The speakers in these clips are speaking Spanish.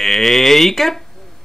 ¿Y qué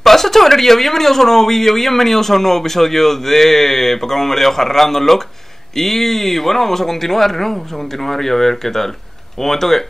pasa chavalería? Bienvenidos a un nuevo vídeo, bienvenidos a un nuevo episodio de Pokémon Verde Hoja Random Lock Y bueno, vamos a continuar, ¿no? Vamos a continuar y a ver qué tal Un momento que...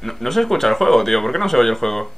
No, no se escucha el juego, tío, ¿por qué no se oye el juego?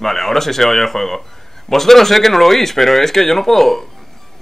Vale, ahora sí se oye el juego Vosotros sé que no lo oís, pero es que yo no puedo...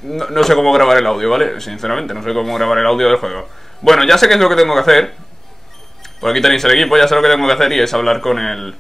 No, no sé cómo grabar el audio, ¿vale? Sinceramente, no sé cómo grabar el audio del juego Bueno, ya sé qué es lo que tengo que hacer Por aquí tenéis el equipo, ya sé lo que tengo que hacer y es hablar con el...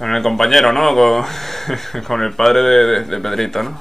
Con el compañero, ¿no? Con, con el padre de, Pedrito, ¿no?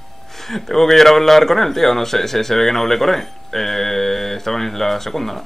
Tengo que ir a hablar con él, tío. No sé, se, ve que no hablé con él. Eh, estaba en la segunda, ¿no?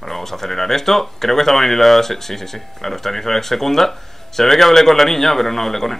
Bueno, vamos a acelerar esto. Creo que estaba en la... Sí, sí, sí. Claro, está en la segunda. Se ve que hablé con la niña, pero no hablé con él.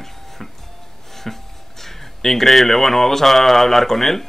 Increíble. Bueno, vamos a hablar con él.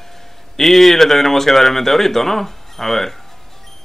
Y le tendremos que dar el meteorito, ¿no? A ver.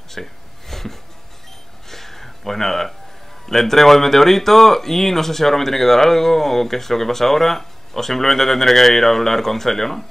Sí. Pues nada. Le entrego el meteorito y no sé si ahora me tiene que dar algo o qué es lo que pasa ahora. O simplemente tendré que ir a hablar con Celio, ¿no?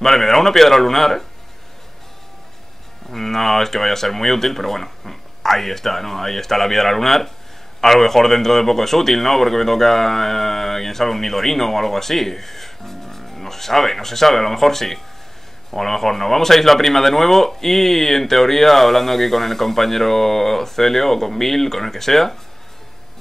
Vale, me dará una piedra lunar, ¿eh? No es que vaya a ser muy útil, pero bueno. Ahí está, ¿no? Ahí está la piedra lunar. A lo mejor dentro de poco es útil, ¿no? Porque me toca, eh, quién sabe, un nidorino o algo así. No se sabe, no se sabe, a lo mejor sí. O a lo mejor no. Vamos a Isla Prima de nuevo y en teoría, hablando aquí con el compañero Celio o con Bill, con el que sea,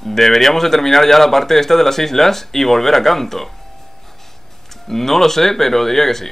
deberíamos de terminar ya la parte esta de las islas y volver a Canto. No lo sé, pero diría que sí.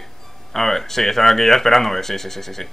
A ver, sí, están aquí ya esperándome, sí, sí, sí, sí, sí.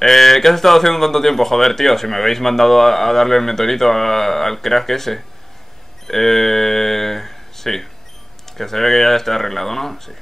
Eh, ¿Qué has estado haciendo tanto tiempo? Joder, tío, si me habéis mandado a, darle el meteorito al crack ese. Eh... Sí. Que se ve que ya está arreglado, ¿no? Sí.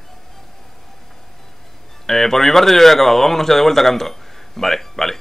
Eh, por mi parte yo ya he acabado. Vámonos ya de vuelta canto. Vale, vale.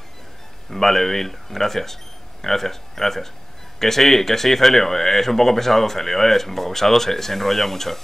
Vale, Bill. Gracias. Gracias, gracias. Que sí, que sí, Celio. Eh, Es un poco pesado, Celio. eh, Es un poco pesado, se, enrolla mucho.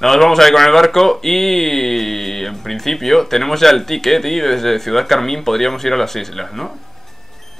Nos vamos a ir con el barco y... En principio, tenemos ya el ticket y desde Ciudad Carmín podríamos ir a las islas, ¿no?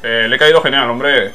Eh, le he caído genial, hombre.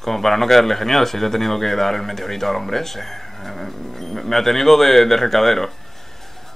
Como para no quedarle genial, si le he tenido que dar el meteorito al hombre ese. Eh, me- ha tenido de, de recadero.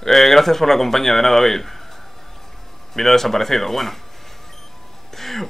Eh, gracias por la compañía, de nada, Bill. Bill ha desaparecido, bueno.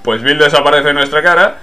Pues Bill desaparece en nuestra cara,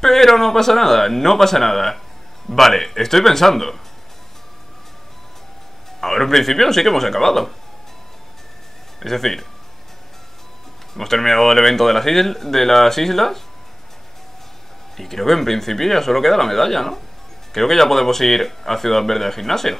pero no pasa nada, no pasa nada. Vale, estoy pensando. Ahora en principio sí que hemos acabado. Es decir, hemos terminado el evento de las, de las islas. Y creo que en principio ya solo queda la medalla, ¿no? Creo que ya podemos ir a Ciudad Verde al gimnasio.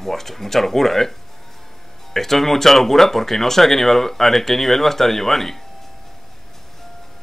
Buah, esto es mucha locura, ¿eh? Esto es mucha locura porque no sé a qué nivel, a qué nivel va a estar Giovanni.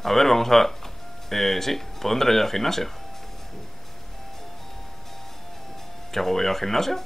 A ver, vamos a... Eh, sí, puedo entrar ya al gimnasio. ¿Qué hago? ¿Voy al gimnasio?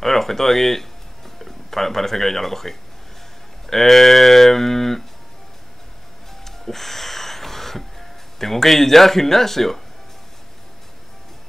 A ver, objeto de aquí... Pa- parece que ya lo cogí. Eh... Tengo que ir ya al gimnasio.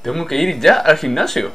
Tengo que ir ya al gimnasio.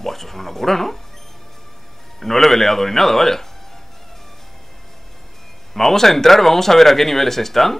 Buah, esto es una locura, ¿no? No le he peleado ni nada, vaya. Vamos a entrar, vamos a ver a qué niveles están.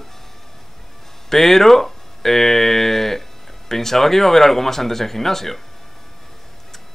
Pero... Eh, pensaba que iba a haber algo más antes en gimnasio.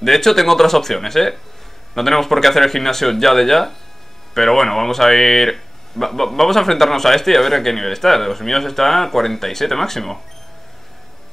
De hecho, tengo otras opciones, ¿eh? No tenemos por qué hacer el gimnasio ya de ya. Pero bueno, vamos a ir... va- va- vamos a enfrentarnos a este y a ver a qué nivel está. Los míos están a 47 máximo.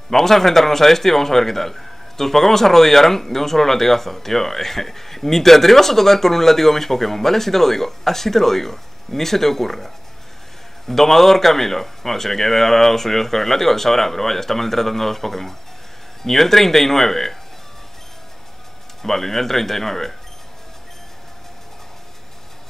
Vamos a enfrentarnos a este y vamos a ver qué tal. Tus Pokémon se arrodillarán de un solo latigazo. Tío, ni te atrevas a tocar con un látigo a mis Pokémon, ¿vale? Así te lo digo. Así te lo digo. Ni se te ocurra. Domador Camilo. Bueno, si le quiere dar a los suyos con el látigo, él sabrá, pero vaya, está maltratando a los Pokémon. Nivel 39. Vale, nivel 39.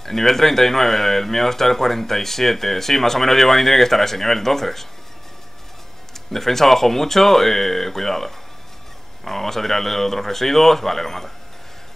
El nivel 39, el mío está al 47. Sí, más o menos Giovanni tiene que estar a ese nivel entonces. Defensa bajó mucho, eh, cuidado. Vamos a tirarle otros residuos. Vale, lo mata.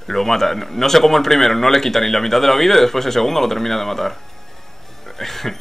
Lo mata. No, sé cómo el primero no le quita ni la mitad de la vida y después el segundo lo termina de matar.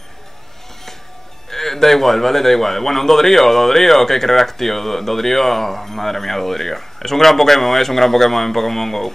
Eh, da igual, ¿vale? Da igual. Bueno, un Dodrio, Dodrio, qué crack, tío. Do- Dodrio, madre mía, Dodrio. Es un gran Pokémon, ¿eh? es un gran Pokémon en Pokémon GO.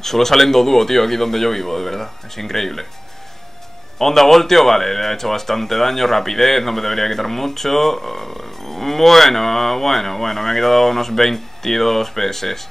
Solo salen Doduo, tío, aquí donde yo vivo, de verdad. Es increíble. Onda Voltio, vale, le ha hecho bastante daño, rapidez, no me debería quitar mucho. Bueno, bueno, bueno, me ha quitado unos 22 PS.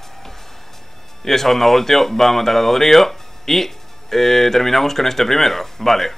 Y esa Onda Voltio va a matar a Dodrio. Y eh, terminamos con este primero, vale.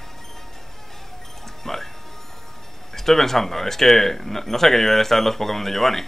Vale. Estoy pensando, es que no, no sé a qué nivel están los Pokémon de Giovanni.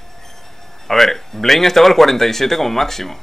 A ver, Blaine estaba al 47 como máximo.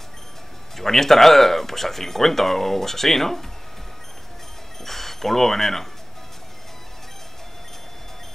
Giovanni estará pues al 50 o cosas así, ¿no? Uf, polvo veneno.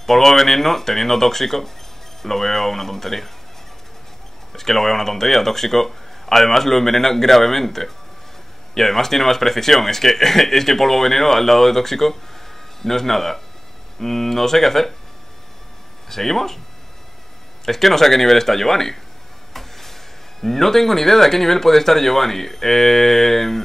Polvo veneno, teniendo tóxico, lo veo una tontería. Es que lo veo una tontería. Tóxico, además, lo envenena gravemente. Y además tiene más precisión. Es que, es que polvo veneno al lado de tóxico no es nada. No sé qué hacer. ¿Seguimos? Es que no sé a qué nivel está Giovanni. No tengo ni idea de a qué nivel puede estar Giovanni. Eh,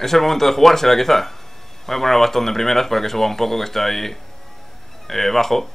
es el momento de jugársela, quizá. Voy a poner el bastón de primeras para que suba un poco, que está ahí eh, bajo.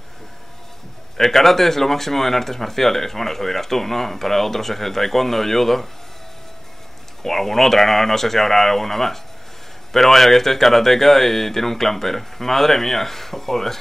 El karate es lo máximo en artes marciales. Bueno, eso dirás tú, ¿no? Para otros es el taekwondo, judo. O alguna otra, no, no sé si habrá alguna más. Pero vaya, que este es karateka y tiene un clamper. Madre mía, joder.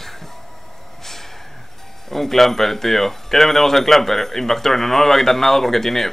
Un Clamper, tío. ¿Qué le metemos al Clamper? Impact Trueno. No me va a quitar nada porque tiene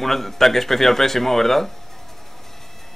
un ataque especial pésimo, ¿verdad?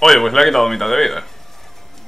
Oye, pues le ha quitado mitad de vida.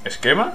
¿Esquema?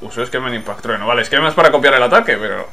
Uso esquema en Impact Trueno. Vale, esquema es para copiar el ataque, pero...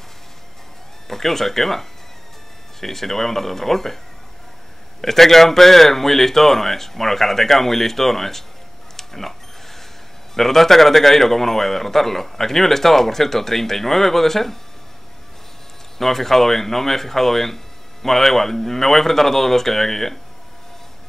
¿Por qué usa esquema? Sí, sí, te voy a montar de otro golpe. Este Clamper muy listo no es. Bueno, el Karateka muy listo no es. No. Derrotaste a Karateka Hiro, ¿cómo no voy a derrotarlo? ¿A qué nivel estaba, por cierto? ¿39 puede ser? No me he fijado bien, no me he fijado bien. Bueno, da igual, me voy a enfrentar a todos los que hay aquí, ¿eh?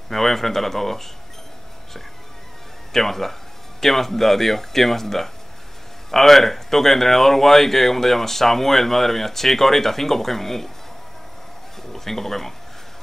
Me voy a enfrentar a todos. Sí. ¿Qué más da? ¿Qué más da, tío? ¿Qué más da? A ver, tú que entrenador guay, que ¿cómo te llamas? Samuel, madre mía. Chicorita, 5 Pokémon. Uh. 5 uh, Pokémon.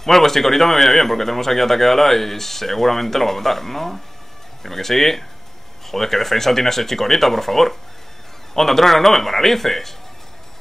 Bueno, pues Chicorita me viene bien, porque tenemos aquí ataque ala y seguramente lo va a matar, ¿no? Dime que sí. Joder, qué defensa tiene ese Chicorita, por favor. Onda, Trono, no me paralices.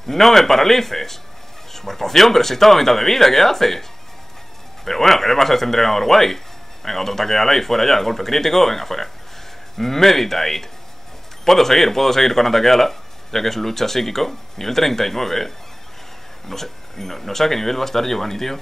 No me paralices. Super poción, pero si estaba a mitad de vida, ¿qué haces? Pero bueno, ¿qué le pasa a este entrenador guay? Venga, otro ataque a la y fuera ya, golpe crítico, venga, fuera. Meditate. Puedo seguir, puedo seguir con ataque ala, ya que es lucha psíquico. Nivel 39, eh. No sé, no, sé a qué nivel va a estar Giovanni, tío.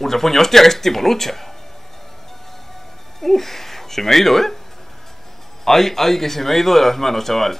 Ultra puño, hostia, que es tipo lucha. Uf, se me ha ido, eh. Ay, ay, que se me ha ido de las manos, chaval.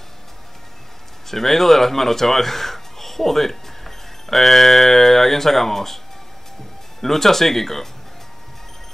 Se me ha ido de las manos, chaval. Joder. Eh, ¿A quién sacamos? Lucha psíquico.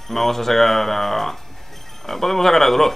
Vamos a sacar a... Podemos sacar a Dulov.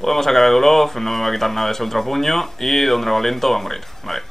Podemos sacar a Dulov, no me va a quitar nada de ese ultra puño. Y Don Dragolento va a morir. Vale.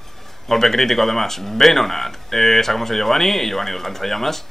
Golpe crítico además. Venonat. Eh, sacamos a Giovanni y Giovanni lanza llamas.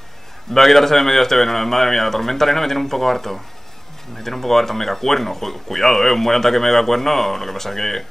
Va a quitarse de medio este Venonat. Madre mía, la tormenta arena me tiene un poco harto. Me tiene un poco harto. Mega cuerno. Cuidado, eh. Un buen ataque mega cuerno. Lo que pasa es que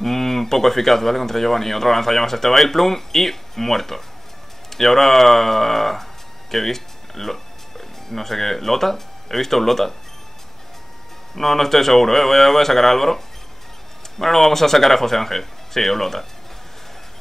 un poco eficaz, ¿vale? Contra Giovanni. Otro lanzallamas este Bail Plum y muerto. Y ahora... ¿Qué he visto? No sé qué... ¿Lota? He visto un Lota. No, no estoy seguro, ¿eh? Voy a, voy a sacar a Álvaro. Bueno, no vamos a sacar a José Ángel. Sí, un Lota.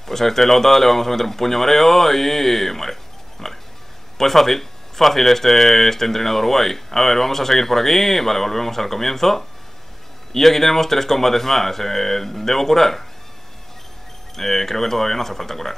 Pues a este Lota le vamos a meter un puño mareo y muere. Vale. Pues fácil. Fácil este, este entrenador guay. A ver, vamos a seguir por aquí. Vale, volvemos al comienzo. Y aquí tenemos tres combates más. Eh, ¿Debo curar? Eh, creo que todavía no hace falta curar.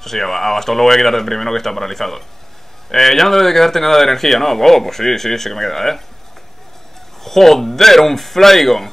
Eso sí, a Bastón lo voy a quitar del primero que está paralizado. Eh, ya no debe de quedarte nada de energía, ¿no? Oh, pues sí, sí, sí que me queda, ¿eh? ¡Joder! Un Flygon.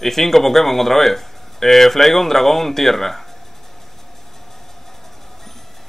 Y cinco Pokémon otra vez. Eh, Flygon, Dragón, Tierra.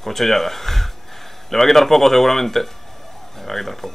Cochellada. Le va a quitar poco seguramente. Le va a quitar poco.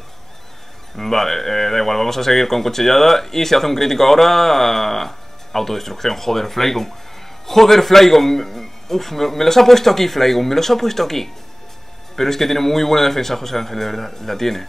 Vale, eh, da igual, vamos a seguir con cuchillada. Y si hace un crítico ahora... Autodestrucción, joder, Flygon. Joder, Flygon. Uf, me, los ha puesto aquí, Flygon, me los ha puesto aquí. Pero es que tiene muy buena defensa José Ángel, de verdad, la tiene.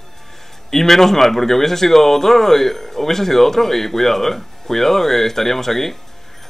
Y menos mal, porque hubiese sido otro, hubiese sido otro y cuidado, eh. Cuidado que estaríamos aquí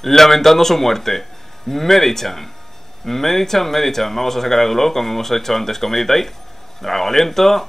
lamentando su muerte. Medichan. Medichan, Medichan. Vamos a sacar a Dulo, como hemos hecho antes con Meditate. Drago aliento.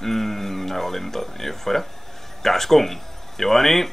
Mmm, algo lento. Y fuera. Cascún. Giovanni.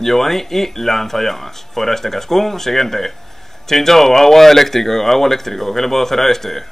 Giovanni y lanzallamas. Fuera este Cascún. Siguiente. Chincho, agua eléctrico. Agua eléctrico. ¿Qué le puedo hacer a este?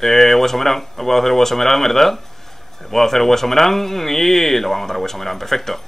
Eh, hueso merán. Le puedo hacer hueso merán, ¿verdad? Le puedo hacer hueso merán y lo vamos a matar hueso merán. Perfecto.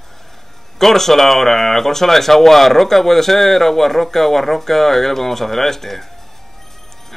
Corsola ahora. Corsola es agua roca, puede ser. Agua roca, agua roca. ¿Qué le podemos hacer a este?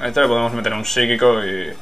A este le podemos meter un psíquico y...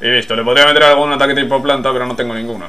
Y listo, le podría meter algún ataque tipo planta, pero no tengo ninguno.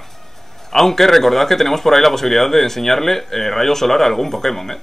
Aunque recordad que tenemos por ahí la posibilidad de enseñarle eh, rayo solar a algún Pokémon, ¿eh?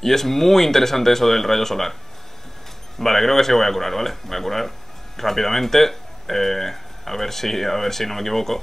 Y es muy interesante eso del rayo solar. Vale, creo que sí voy a curar, ¿vale? Voy a curar rápidamente. Eh, a ver si, a ver si no me equivoco.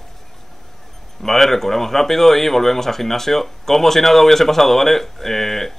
Vale, recuramos rápido y volvemos al gimnasio. Como si nada hubiese pasado, ¿vale? Eh,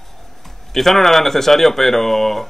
quizá no era necesario, pero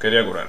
quería curar.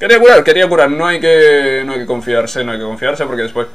Quería curar, quería curar. No hay que, no hay que confiarse, no hay que confiarse porque después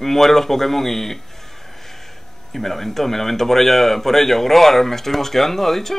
mueren los Pokémon y... Y me lamento, me lamento por ella, por ello. Groar, me estoy mosqueando, ¿ha dicho?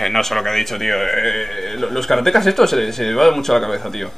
Eh, no sé lo que ha dicho, tío. Eh, los karatecas estos se, se va mucho la cabeza, tío.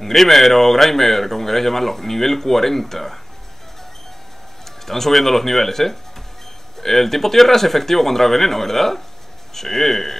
Grimer o Grimer, como queráis llamarlo. Nivel 40. Están subiendo los niveles, ¿eh? El tipo tierra es efectivo contra el veneno, ¿verdad? Sí,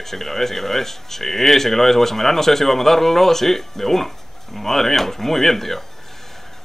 sí que lo es, sí que lo es. Sí, sí que lo es. Hueso no sé si va a matarlo. Sí, de uno. Madre mía, pues muy bien, tío.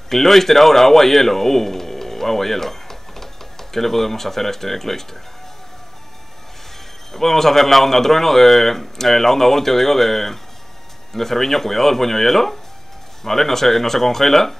Cloister ahora, agua y hielo. Uh, agua y hielo. ¿Qué le podemos hacer a este Cloister? Podemos hacer la onda trueno de... Eh, la onda voltio, digo, de... De Cerviño. Cuidado, el puño de hielo. ¿Vale? No se, no se congela.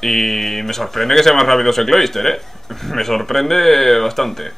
Y me sorprende que sea más rápido ese Cloister, ¿eh? me sorprende bastante.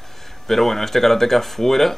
Pero bueno, este Karateka fuera.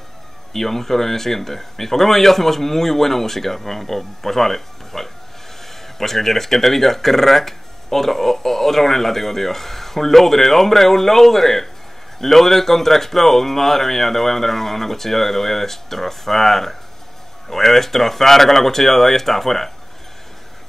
Y vamos con el siguiente. Mis Pokémon y yo hacemos muy buena música. Pues, vale, pues vale. Pues ¿qué quieres que te diga, crack? Otro, otro con el látigo, tío. Un Loudred, hombre, un Loudred. Loaded contra Explode. Madre mía, te voy a meter una, cuchillada que te voy a destrozar. Te voy a destrozar con la cuchillada. Ahí está, afuera.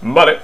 Vale.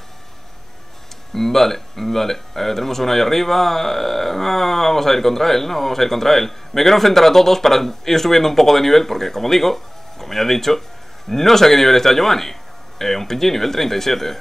Vale, vale. Eh, tenemos uno ahí arriba. Eh, vamos a ir contra él, ¿no? Vamos a ir contra él. Me quiero enfrentar a todos para ir subiendo un poco de nivel, porque como digo, como ya he dicho, no sé a qué nivel está Giovanni. Eh, un Pidgey nivel 37.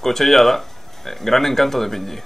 cuchillada. gran encanto de Pidgey.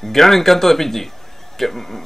Gran encanto de Pidgey.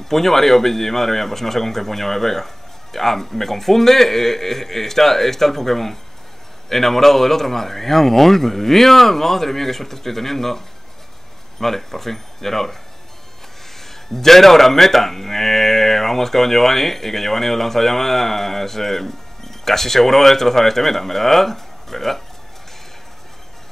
puño Mario Pidgey, madre mía, pues no sé con qué puño me pega. Ah, me confunde. está, está el Pokémon enamorado del otro. Madre mía, madre mía, madre mía, qué suerte estoy teniendo. Vale, por fin, ya era hora. Ya era hora, metan. Eh, vamos con Giovanni y que Giovanni de lanzallamas eh, casi seguro va a destrozar este metan, ¿verdad? ¿Verdad?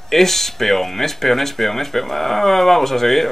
Espeón, espeón, espeón, espeón. Ah, vamos a seguir.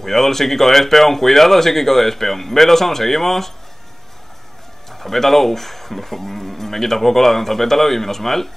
Cuidado el psíquico de espeón, cuidado el psíquico de espeón. Veloson, seguimos. Zapétalo, uff, me quita poco la danza pétalo y menos mal.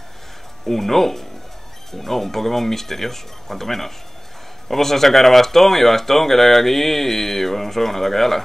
Uno. Uno, un Pokémon misterioso, cuanto menos. Vamos a sacar a Bastón y Bastón que le haga aquí y bueno, solo un ataque ala.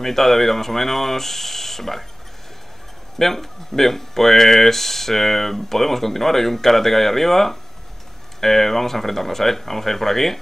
Mitad de vida más o menos. Vale. Bien, bien, pues eh, podemos continuar. Hay un karateka ahí arriba. Eh, vamos a enfrentarnos a él. Vamos a ir por aquí.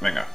Venga.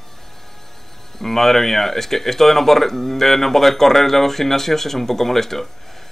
Madre mía, es que esto de no, de no poder correr de los gimnasios es un poco molesto.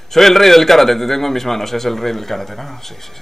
Soy el rey del karate, te tengo en mis manos. Es el rey del karate, ¿no? Sí, sí, sí.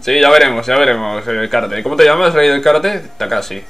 Sí, ya veremos, ya veremos el karate. ¿Cómo te llamas, rey del karate? Takashi.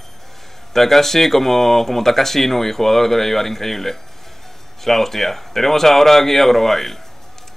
Takashi como, como Takashi Inui, jugador de llevar increíble. Es la hostia. Tenemos ahora aquí a Grovile.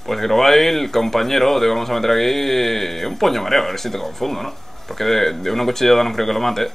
Pues Grovile, compañero, te vamos a meter aquí un puño mareo, a ver si te confundo, ¿no? Porque de, de una cuchillada no creo que lo mate.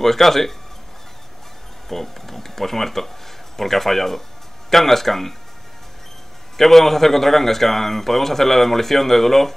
Pues casi. Pues, pues muerto. Porque ha fallado. Kangaskhan. ¿Qué podemos hacer contra Kangaskhan? Podemos hacer la demolición de Dulov.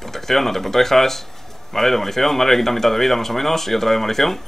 Protección, no te protejas. Vale, demolición, vale, le quita mitad de vida más o menos. Y otra demolición.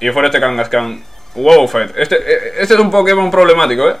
Y fuera este Kangaskhan. Wow, Fed. Este, e, este es un Pokémon problemático, ¿eh?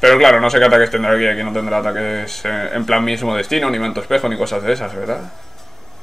Pero claro, no sé qué ataques tendrá aquí. Aquí no tendrá ataques eh, en plan mismo destino, ni manto espejo, ni cosas de esas, ¿verdad?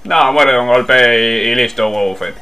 No, muere de un golpe y, listo, Fed.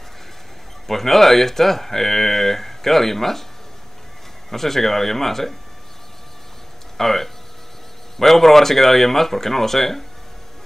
Pues nada, ahí está. Eh, ¿Queda alguien más? No sé si queda alguien más, ¿eh? A ver. Voy a comprobar si queda alguien más, porque no lo sé, ¿eh?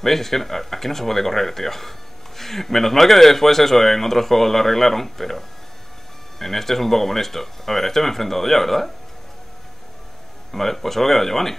¿Veis? Es que aquí no se puede correr, tío. Menos mal que después eso en otros juegos lo arreglaron, pero... En este es un poco molesto. A ver, este me he enfrentado ya, ¿verdad? Vale, pues solo queda Giovanni.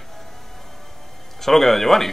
Solo queda Giovanni.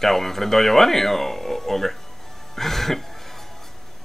¿Qué hago? ¿Me enfrento a Giovanni o, o qué?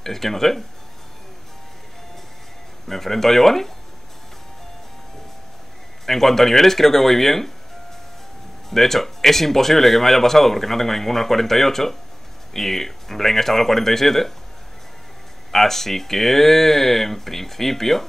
es que no sé. ¿Me enfrento a Giovanni? En cuanto a niveles, creo que voy bien. De hecho, es imposible que me haya pasado porque no tengo ninguno al 48. Y Blaine estaba al 47. Así que, en principio,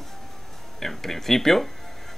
en principio,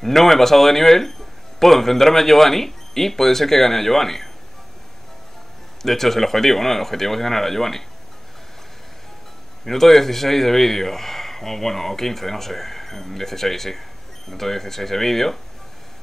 no me he pasado de nivel. Puedo enfrentarme a Giovanni y puede ser que gane a Giovanni. De hecho, es el objetivo, ¿no? El objetivo es ganar a Giovanni. Minuto 16 de vídeo. O bueno, 15, no sé. 16, sí. Minuto 16 de vídeo.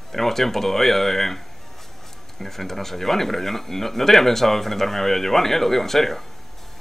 Tenemos tiempo todavía de, de enfrentarnos a Giovanni, pero yo no, no, no tenía pensado enfrentarme hoy a Giovanni, ¿eh? lo digo en serio.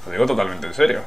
Lo digo totalmente en serio.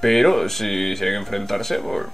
Pero si, si hay que enfrentarse, pues,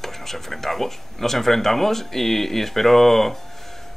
pues, nos enfrentamos. Nos enfrentamos y, y, espero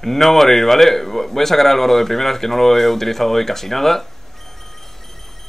no morir, ¿vale? Voy a sacar a Álvaro de primeras, que no lo he utilizado hoy casi nada.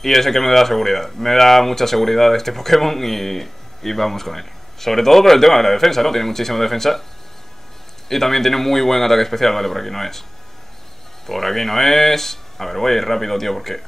Y ese que me da seguridad. Me da mucha seguridad este Pokémon y, y vamos con él. Sobre todo por el tema de la defensa, ¿no? Tiene muchísima defensa. Y también tiene muy buen ataque especial, ¿vale? Por aquí no es. Por aquí no es... A ver, voy a ir rápido, tío, porque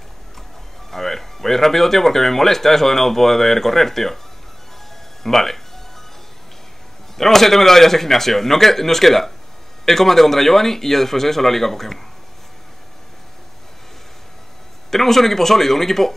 a ver, voy rápido, tío, porque me molesta eso de no poder correr, tío. Vale. Tenemos 7 medallas de gimnasio. No que, nos queda el combate contra Giovanni y ya después de eso la Liga Pokémon. Tenemos un equipo sólido, un equipo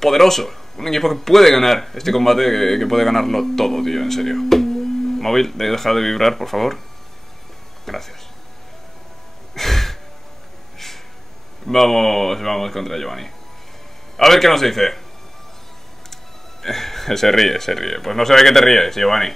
poderoso. Un equipo que puede ganar este combate, que, puede ganarlo todo, tío, en serio. Móvil, deja de vibrar, por favor. Gracias. vamos, vamos contra Giovanni. A ver qué nos dice. se ríe, se ríe. Pues no sé de qué te ríes, Giovanni.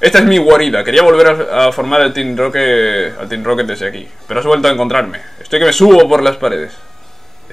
Esta es mi guarida. Quería volver a, formar el Team Rocket, al Team Rocket desde aquí. Pero has vuelto a encontrarme. Estoy que me subo por las paredes.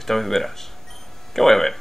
Esta vez verás. ¿Qué voy a ver?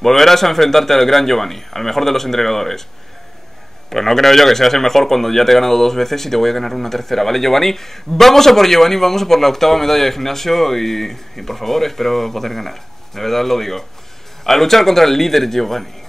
Volverás a enfrentarte al gran Giovanni, al mejor de los entrenadores. Pues no creo yo que seas el mejor cuando ya te he ganado dos veces y te voy a ganar una tercera, ¿vale, Giovanni? Vamos a por Giovanni, vamos a por la octava medalla de gimnasio y, y por favor, espero poder ganar. De verdad lo digo. A luchar contra el líder Giovanni.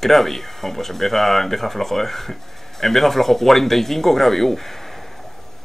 Krabi. Oh, pues empieza, empieza flojo, eh. empieza flojo. 45 Krabi. Uf.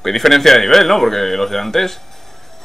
Qué diferencia de nivel, ¿no? Porque los de antes...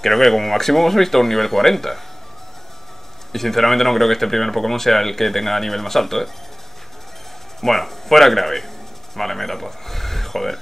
Creo que como máximo hemos visto un nivel 40. Y sinceramente no creo que este primer Pokémon sea el que tenga nivel más alto, ¿eh? Bueno, fuera Krabi. Vale, me tapo. Joder.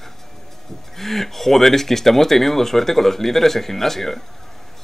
Joder, es que estamos teniendo suerte con los líderes de gimnasio, ¿eh?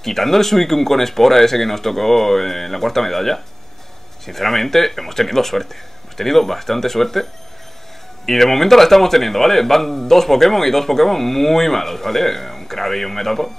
Quitando el Suicune con espora ese que nos tocó en la cuarta medalla sinceramente, hemos tenido suerte. Hemos tenido bastante suerte. Y de momento la estamos teniendo, ¿vale? Van dos Pokémon y dos Pokémon muy malos, ¿vale? Un Krabby y un Metapo.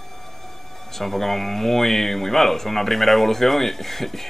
Son Pokémon muy, muy malos. Una primera evolución y,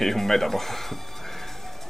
y un Metapo.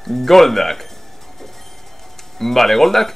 Goldak. Vale, Goldak.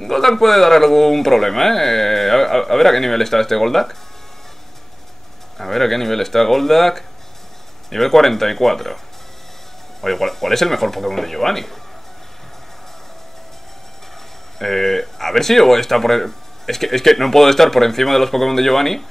Goldak puede dar algún problema, ¿eh? A, a, a ver a qué nivel está este Goldak. A ver a qué nivel está Goldak. Nivel 44. Oye, ¿cuál, es el mejor Pokémon de Giovanni? Eh, a ver si yo está por... El... Es, que, es que no puedo estar por encima de los Pokémon de Giovanni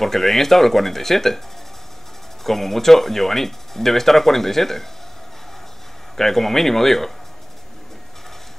porque el bien está al 47. Como mucho, Giovanni debe estar al 47. Que como mínimo, digo.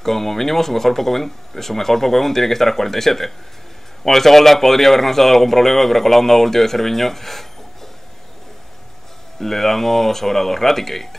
Como mínimo, su mejor Pokémon, su mejor Pokémon tiene que estar al 47. Bueno, este Goldak podría habernos dado algún problema, pero con la onda ulti de Cerviño le damos sobrado Raticate.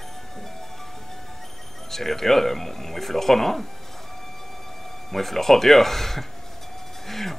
En serio, tío, muy flojo, ¿no? Muy flojo, tío.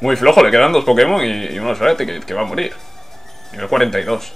Muy flojo, le quedan dos Pokémon y, uno suerte que, que va a morir. Nivel 42.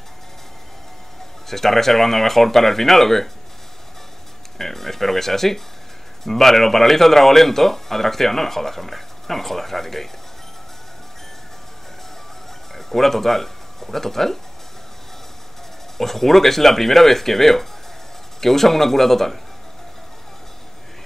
¿Se está reservando mejor para el final o qué? Eh, espero que sea así. Vale, lo paraliza el Dragoliento. Atracción, no me jodas, hombre. No me jodas, Raticate. Cura total. ¿Cura total? Os juro que es la primera vez que veo que usan una cura total.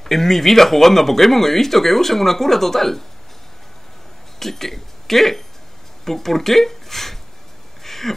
En mi vida jugando a Pokémon he visto que usen una cura total. ¿Qué? ¿Qué? ¿Qué? ¿Por, qué?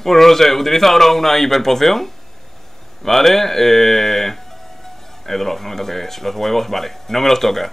bueno, no sé. Utiliza ahora una hiperpoción. ¿Vale? Eh... El drop, no me toques los huevos. Vale, no me los toca.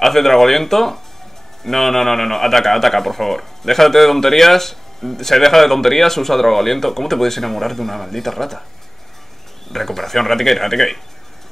Hace dragoliento. No, no, no, no, no. Ataca, ataca, por favor. Déjate de tonterías. Se deja de tonterías, usa dragoliento. ¿Cómo te puedes enamorar de una maldita rata? Recuperación, Raticate, Raticate.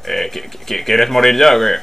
Eh, ¿Quieres morir ya o qué?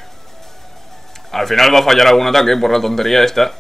Al final va a fallar algún ataque por la tontería esta.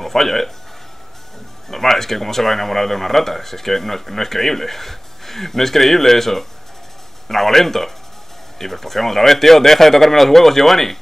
No lo falla, ¿eh? Normal, es que cómo se va a enamorar de una rata. Es que no, es creíble. no es creíble eso. Dragolento. Hiperpoción otra vez, tío. Deja de tocarme los huevos, Giovanni.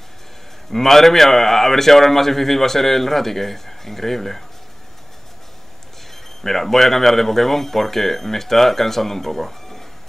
Madre mía, a ver si ahora el más difícil va a ser el Raticate. Increíble. Mira, voy a cambiar de Pokémon porque me está cansando un poco.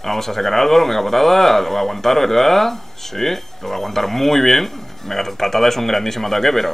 Vamos a sacar a Álvaro, mega patada, lo va a aguantar, ¿verdad? Sí, lo va a aguantar muy bien. Mega patada es un grandísimo ataque, pero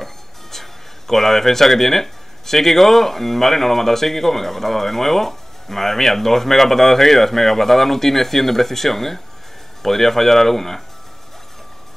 con la defensa que tiene. Psíquico, vale, no lo mata el psíquico, mega patada de nuevo. Madre mía, dos mega patadas seguidas. Mega patada no tiene 100 de precisión, ¿eh? Podría fallar alguna.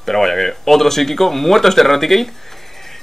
Pero vaya que otro psíquico, muerto este Raticate.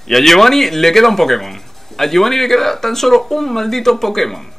Y a Giovanni le queda un Pokémon. A Giovanni le queda tan solo un maldito Pokémon.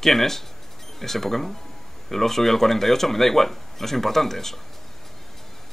¿Quién es ese Pokémon? Yo subió al 48, me da igual. No es importante eso.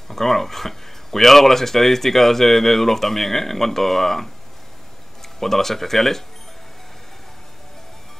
Aunque bueno, cuidado con las estadísticas de, de también, ¿eh? En cuanto a... En cuanto a las especiales.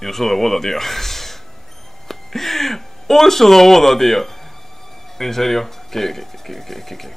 Y un sudobudo, tío. un sudobudo, tío. En serio. Qué,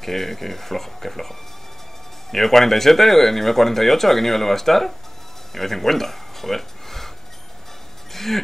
qué, flojo, qué flojo. Nivel 47, nivel 48, ¿a qué nivel va a estar? Nivel 50, joder.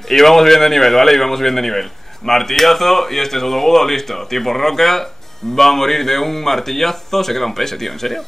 Y vamos bien de nivel, ¿vale? Y vamos bien de nivel. Martillazo y este sudobudo, listo. Tipo roca, va a morir de un martillazo. Se queda un PS, tío, ¿en serio?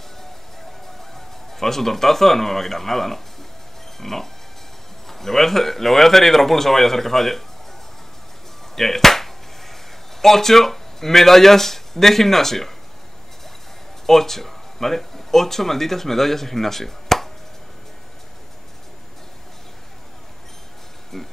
Falso tortazo, no me va a quitar nada, ¿no? No. Le voy a hacer, le voy a hacer hidropulso, vaya a ser que falle. Y ahí está. 8 medallas de gimnasio. 8, ¿vale? 8 malditas medallas de gimnasio.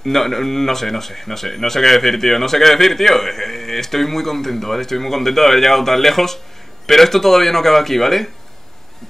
No, no, no, sé, no sé, no sé, no sé qué decir, tío, no sé qué decir, tío. Eh, estoy muy contento, ¿vale? Estoy muy contento de haber llegado tan lejos. Pero esto todavía no acaba aquí, ¿vale?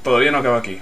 Todavía no acaba aquí.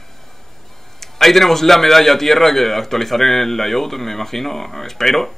Ahí tenemos la medalla tierra que actualizaré en el layout, me imagino, espero.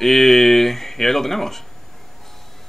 Y, ahí lo tenemos.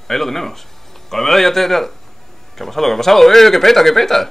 Ahí lo tenemos. Con la medalla tierra... ¿Qué ha pasado? ¿Qué ha pasado? ¡Eh! ¡Qué peta! ¡Qué peta!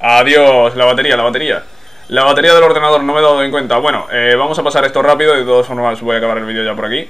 Adiós, la batería, la batería. La batería del ordenador no me he dado en cuenta. Bueno, eh, vamos a pasar esto rápido y de todas formas voy a acabar el vídeo ya por aquí.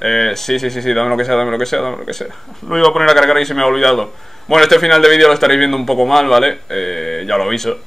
Eh, sí, sí, sí, sí, dame lo que sea, dame lo que sea, dame lo que sea. Lo iba a poner a cargar y se me ha olvidado. Bueno, este final de vídeo lo estaréis viendo un poco mal, ¿vale? Eh, ya lo aviso.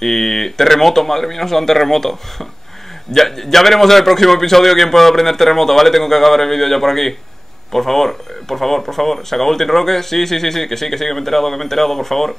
Y... Terremoto, madre mía, no son terremoto. ya, ya veremos en el próximo episodio quién puede aprender terremoto, ¿vale? Tengo que acabar el vídeo ya por aquí. Por favor, eh, por favor, por favor. ¿Se acabó el Team Rocket? Sí, sí, sí, sí, que sí, que sí, que me he enterado, que me he enterado, por favor.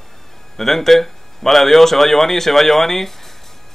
Detente. Vale, adiós, se va Giovanni, se va Giovanni.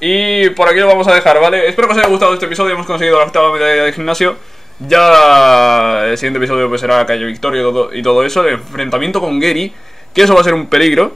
Y por aquí lo vamos a dejar, ¿vale? Espero que os haya gustado este episodio, hemos conseguido la octava medalla de gimnasio. Ya el siguiente episodio pues será Calle Victoria y todo, y todo eso El enfrentamiento con Gary, que eso va a ser un peligro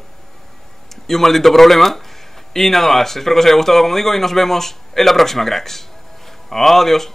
Y un maldito problema. Y nada más, espero que os haya gustado como digo y nos vemos en la próxima, cracks. Adiós